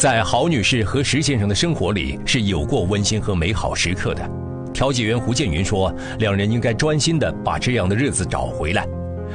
在郝女士和石先生的生活里是有过温馨和美好时刻的。调解员胡建云说，两人应该专心的把这样的日子找回来。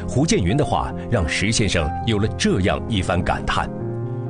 胡建云的话让石先生有了这样一番感叹：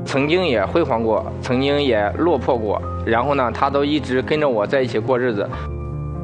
曾经也辉煌过，曾经也落魄过，然后呢，他都一直跟着我在一起过日子。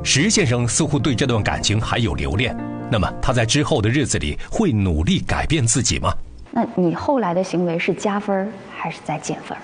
石先生似乎对这段感情还有留恋，那么他在之后的日子里会努力改变自己吗？那你后来的行为是加分还是在减分？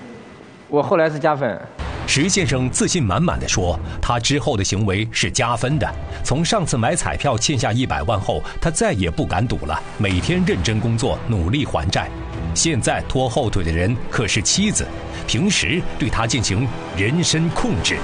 我后来是加分。石先生自信满满的说：“他之后的行为是加分的。从上次买彩票欠下一百万后，他再也不敢赌了，每天认真工作，努力还债。现在拖后腿的人可是妻子，平时对他进行人身控制。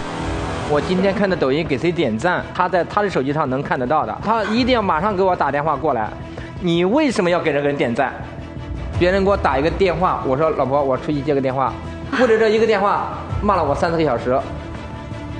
我今天看的抖音给谁点赞，他在他的手机上能看得到的，他一定要马上给我打电话过来。你为什么要给这个人点赞？别人给我打一个电话，我说老婆，我出去接个电话，或者这一个电话。”骂了我三四个小时，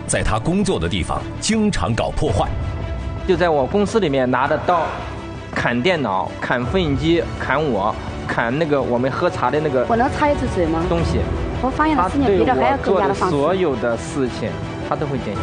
在他工作的地方经常搞破坏，就在我公司里面拿着刀砍电脑、砍复印机、砍我、砍那个我们喝茶的那个。我能插一次嘴吗？东西。我发现他事情比这还要更加的所有的事情他都会进行。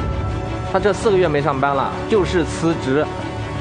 他这四个月没上班了，就是辞职，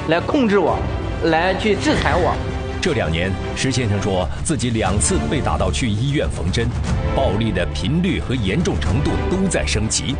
来控制我，来去制裁我。这两年，石先生说自己两次被打到去医院缝针，暴力的频率和严重程度都在升级。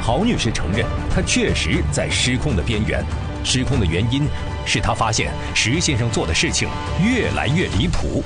郝女士承认，她确实在失控的边缘。失控的原因是她发现石先生做的事情越来越离谱。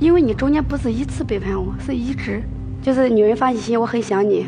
因为你中间不是一次背叛我，是一直，就是女人发信息，我很想你，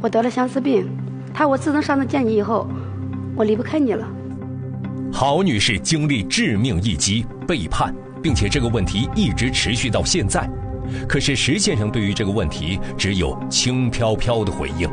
我得了相思病，他我自从上次见你以后，我离不开你了。郝女士经历致命一击背叛，并且这个问题一直持续到现在。可是石先生对于这个问题只有轻飘飘的回应：“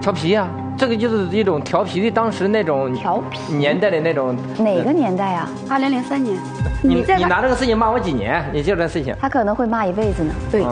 调皮呀，这个就是一种调皮的当时那种调皮年代的那种哪个年代啊？二零零三年。你你拿这个事情骂我几年？你就这事情，他可能会骂一辈子呢。对，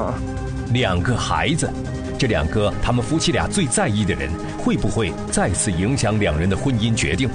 两个孩子，这两个他们夫妻俩最在意的人，会不会再次影响两人的婚姻决定？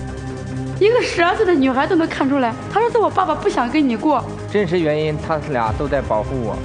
一个十二岁的女孩都能看出来，她说是我爸爸不想跟你过。真实原因，他俩都在保护我，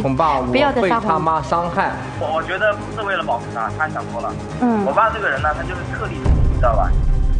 恐怕我被他妈伤害。我我觉得不是为了保护他，他想多了。嗯，我爸这个人呢，他就是特立独行，知道吧？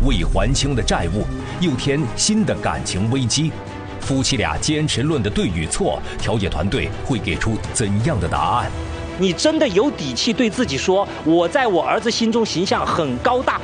未还清的债务又添新的感情危机，夫妻俩坚持论的对与错，调解团队会给出怎样的答案？你真的有底气对自己说，我在我儿子心中形象很高大？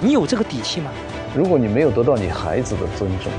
你有这个底气吗？如果你没有得到你孩子的尊重，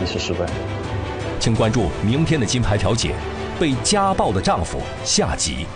你是失败的。请关注明天的金牌调解，被家暴的丈夫下集。